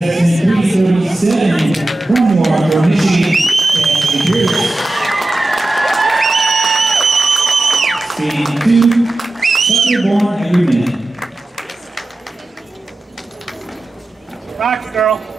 337 Cromwell for Michigan Speeding two, Sucker born every minute. Rock, girl.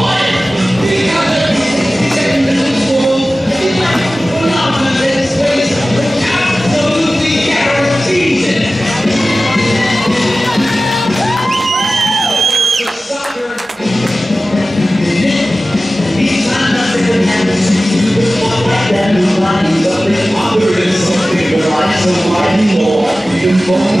born.